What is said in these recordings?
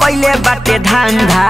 कैले बाटे धंधा।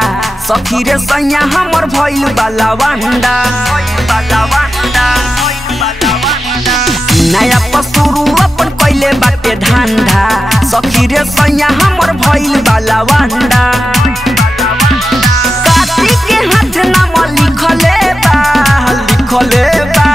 सखी रे सैया हमर भइल बाला वांडा। नया पसुरु अपन कैले बाटे धंधा। सखी रे सैया हमर भइल बाला काटी के हाथ बा। लिखले बा।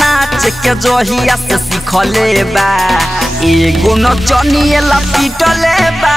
नाच के जोहिया से सिखले बा। एगो नचनिए लपिटले बा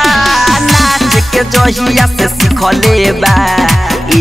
नाच के जोहिया से सिखले बा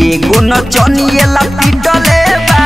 एगो नचनिए लपिटले बा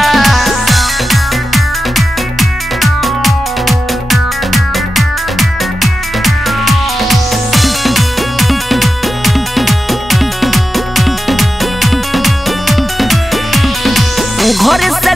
घरे से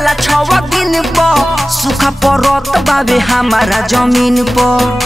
जाला छव दिन पर सुखा परत बाबे हमारा ज़मीन पर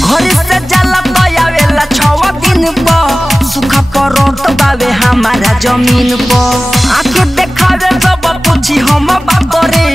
घरे से जाला आवेला छव दिन पर सुखा परत बाबे हमारा ज़मीन पर आँखें देखावे जब पूछी हम बाप रे।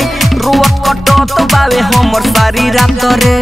रुआ कटत बाबे हमर सारी रात रे।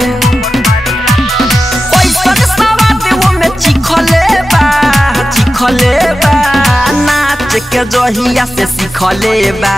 के जहिया से सिखले बा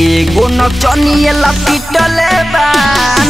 एगो नचनिए लपिटले बा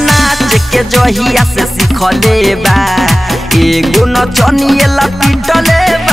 नाच के जहिया से सिखले बा एगो नचनिए लपिटले बा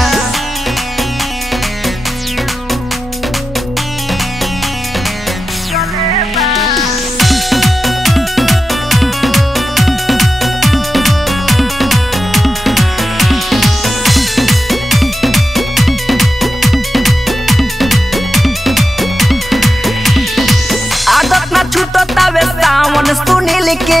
छूटतावे सावन सुनील के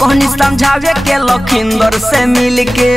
कहनी समझावे के लखिंदर से मिल के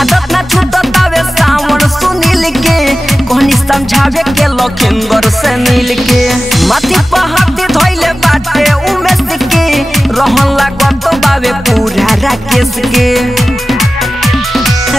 आदत ना छूटतावे सावन सुनील के कहनी समझावे के लखिंदर से मिल के माथी पहाड़ी धोइले बाटे उमेश के रहन लागत बावे पूरा राकेश के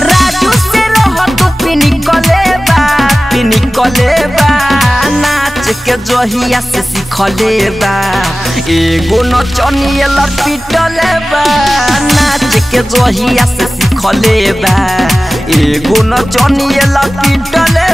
राजू से रह तू पिनिकले बा के जहिया से सिखले बा एगो नचनिए लपिटले बा नाच के जहिया से सिखले बा एगो नचनिए लपिटले